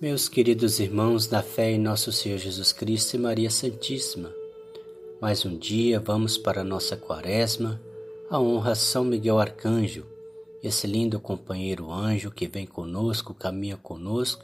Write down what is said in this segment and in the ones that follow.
Meus queridos irmãos da fé em nosso Senhor Jesus Cristo e Maria Santíssima, mais um dia vamos para a nossa quaresma, a honra São Miguel Arcanjo, esse lindo companheiro anjo que vem conosco, caminha conosco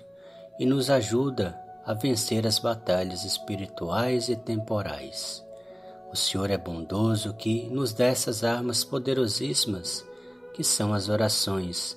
e nos ajuda a vencer as batalhas espirituais e temporais. O Senhor é bondoso que nos dá essas armas poderosíssimas que são as orações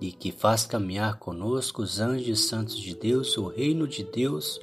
e que faz caminhar conosco os anjos santos de Deus, o reino de Deus,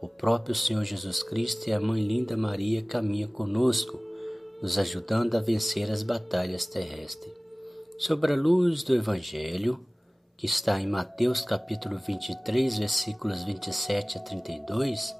o próprio Senhor Jesus Cristo e a Mãe linda Maria caminha conosco, nos ajudando a vencer as batalhas terrestres. Sobre a luz do Evangelho, que está em Mateus capítulo 23, versículos 27 a 32,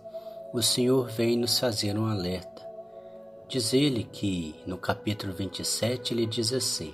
o Senhor vem nos fazer um alerta. Diz ele que no capítulo 27 ele diz assim: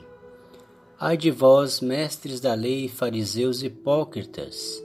Ai de vós, mestres da lei, fariseus hipócritas,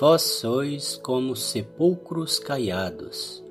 vós sois como sepulcros caiados.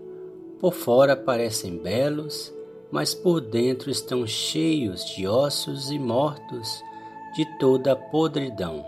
Por fora parecem belos, mas por dentro estão cheios de ossos e mortos de toda a podridão.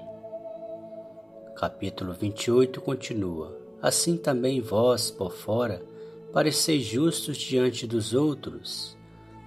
Capítulo 28 continua: Assim também vós, por fora, pareceis justos diante dos outros,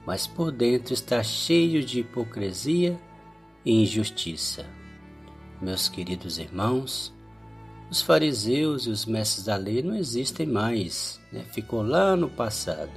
mas por dentro está cheio de hipocrisia e injustiça. Meus queridos irmãos, os fariseus e os mestres da lei não existem mais, né? ficou lá no passado.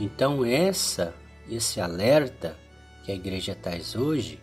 Então essa, esse alerta que a igreja traz hoje,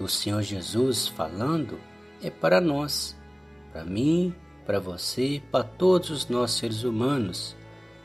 o Senhor Jesus falando, é para nós, para mim, para você, para todos os nossos seres humanos,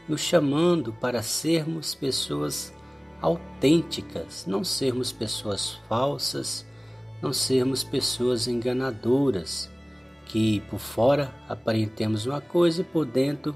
nos chamando para sermos pessoas autênticas, não sermos pessoas falsas, não sermos pessoas enganadoras, que por fora aparentemos uma coisa e por dentro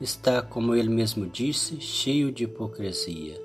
está, como ele mesmo disse, cheio de hipocrisia.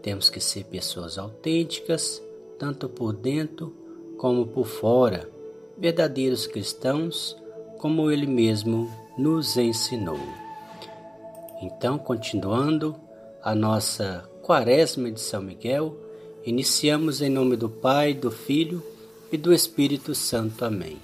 Temos que ser pessoas autênticas, tanto por dentro como por fora, verdadeiros cristãos, como ele mesmo nos ensinou. Então, continuando a nossa Quaresma de São Miguel, iniciamos em nome do Pai, do Filho e do Espírito Santo. Amém.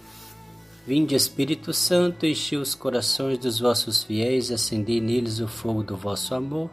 Vinde, Espírito Santo, enche os corações dos vossos fiéis acendei neles o fogo do vosso amor.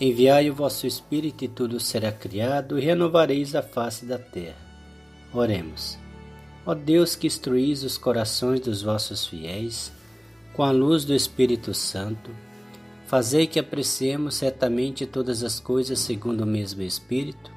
Enviai o vosso Espírito e tudo será criado e renovareis a face da terra. Oremos. Ó Deus que instruís os corações dos vossos fiéis com a luz do Espírito Santo, Fazei que apreciemos certamente todas as coisas segundo o mesmo Espírito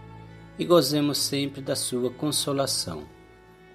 e gozemos sempre da Sua consolação.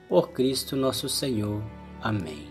Por Cristo nosso Senhor. Amém.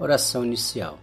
Oração inicial.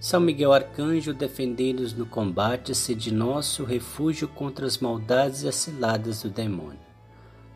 São Miguel Arcanjo, defendei-nos no combate, sede nosso refúgio contra as maldades e as ciladas do demônio.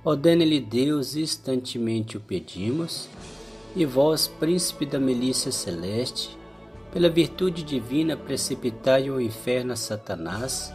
Ordene-lhe Deus, instantemente o pedimos, e vós, príncipe da milícia celeste, pela virtude divina, precipitai ao inferno a Satanás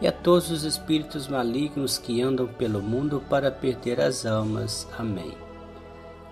e a todos os espíritos malignos que andam pelo mundo para perder as almas. Amém.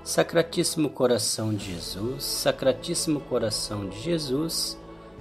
Sacratíssimo coração de Jesus, Sacratíssimo coração de Jesus,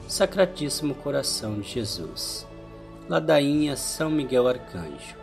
Sacratíssimo coração de Jesus. Ladainha São Miguel Arcanjo.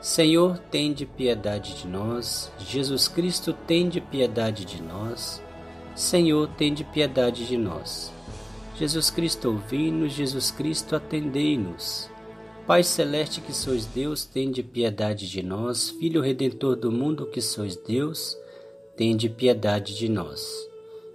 Senhor, tende piedade de nós. Jesus Cristo, tende piedade de nós. Senhor, tende piedade de nós. Jesus Cristo, ouvi-nos, Jesus Cristo, atendei-nos. Pai celeste que sois Deus, tende piedade de nós. Filho redentor do mundo que sois Deus, tende piedade de nós.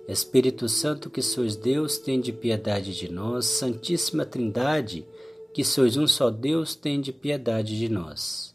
Espírito Santo que sois Deus, tende piedade de nós. Santíssima Trindade, que sois um só Deus, tende piedade de nós.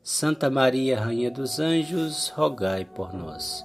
Santa Maria, Rainha dos Anjos, rogai por nós.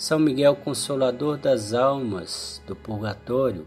São Miguel, consolador das almas do purgatório,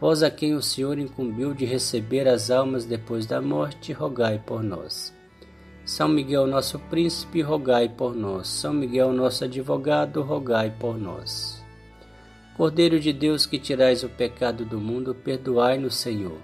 vós a quem o Senhor incumbiu de receber as almas depois da morte, rogai por nós. São Miguel, nosso príncipe, rogai por nós. São Miguel, nosso advogado, rogai por nós. Cordeiro de Deus que tirais o pecado do mundo, perdoai-nos, Senhor.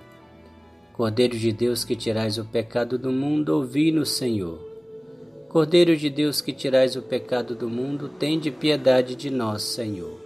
Cordeiro de Deus que tirais o pecado do mundo, ouvi-nos, Senhor. Cordeiro de Deus que tirais o pecado do mundo, tende piedade de nós, Senhor.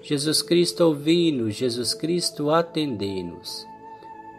Jesus Cristo, ouvi-nos, Jesus Cristo, atendei-nos.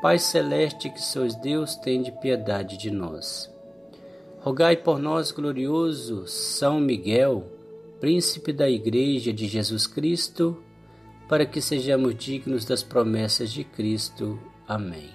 Pai celeste que sois Deus, tende piedade de nós. Rogai por nós, glorioso São Miguel, príncipe da Igreja de Jesus Cristo, para que sejamos dignos das promessas de Cristo. Amém.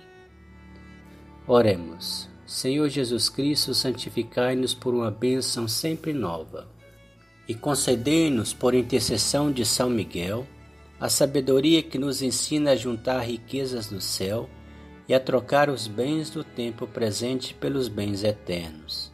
Oremos. Senhor Jesus Cristo, santificai-nos por uma bênção sempre nova e concedei-nos, por intercessão de São Miguel, a sabedoria que nos ensina a juntar riquezas do céu e a trocar os bens do tempo presente pelos bens eternos.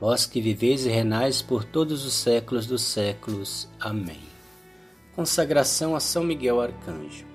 Vós que viveis e renais por todos os séculos dos séculos. Amém. Consagração a São Miguel Arcanjo.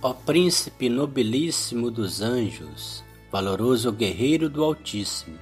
Ó Príncipe nobilíssimo dos anjos, valoroso guerreiro do Altíssimo,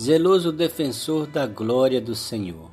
zeloso defensor da glória do Senhor,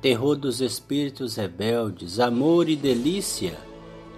terror dos espíritos rebeldes, amor e delícia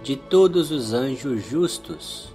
de todos os anjos justos,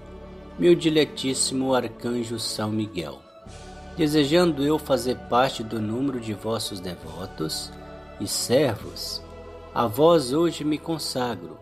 meu diletíssimo arcanjo São Miguel. Desejando eu fazer parte do número de vossos devotos e servos, a vós hoje me consagro,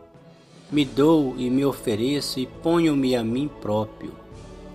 me dou e me ofereço e ponho-me a mim próprio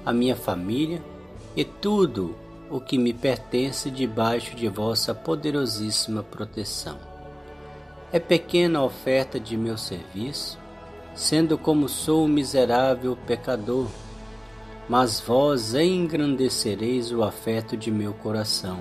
a minha família e tudo o que me pertence debaixo de vossa poderosíssima proteção. É pequena a oferta de meu serviço, sendo como sou um miserável pecador, mas vós engrandecereis o afeto de meu coração.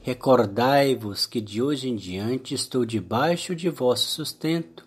Recordai-vos que de hoje em diante estou debaixo de vosso sustento,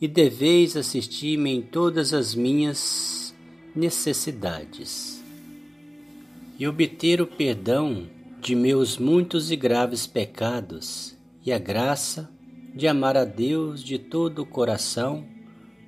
e deveis assistir-me em todas as minhas necessidades e obter o perdão de meus muitos e graves pecados e a graça de amar a Deus de todo o coração,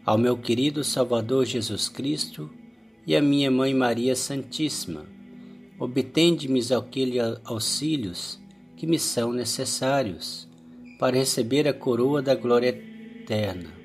ao meu querido Salvador Jesus Cristo e a minha Mãe Maria Santíssima. Obtende-me aqueles auxílios que me são necessários para receber a coroa da glória eterna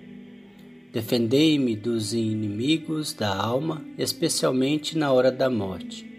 Defendei-me dos inimigos da alma, especialmente na hora da morte.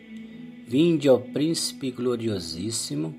Vinde ao Príncipe gloriosíssimo,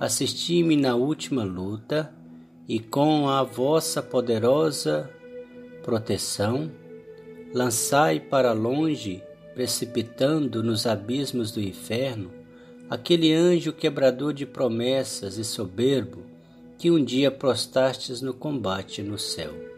assisti-me na última luta, e com a vossa poderosa proteção, lançai para longe, precipitando nos abismos do inferno, aquele anjo quebrador de promessas e soberbo que um dia prostastes no combate no céu.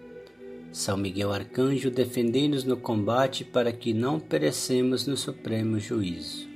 São Miguel Arcanjo, defendei-nos no combate para que não perecemos no supremo juízo.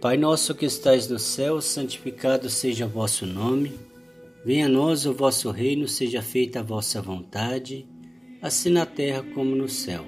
Pai nosso que estais no céu, santificado seja o vosso nome. Venha a nós o vosso reino, seja feita a vossa vontade, assim na terra como no céu.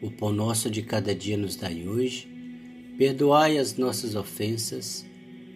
O pão nosso de cada dia nos dai hoje. Perdoai as nossas ofensas,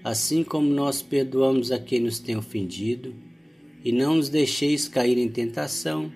assim como nós perdoamos a quem nos tem ofendido e não nos deixeis cair em tentação,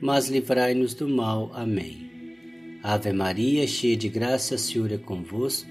mas livrai-nos do mal. Amém. Ave Maria, cheia de graça, o Senhor é convosco.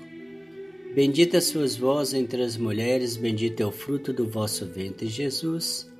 Bendita sois vós entre as mulheres, bendito é o fruto do vosso ventre, Jesus.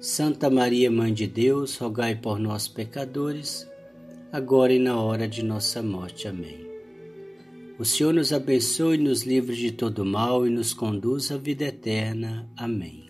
Santa Maria, Mãe de Deus, rogai por nós, pecadores, agora e na hora de nossa morte. Amém. O Senhor nos abençoe, nos livre de todo mal e nos conduz à vida eterna. Amém.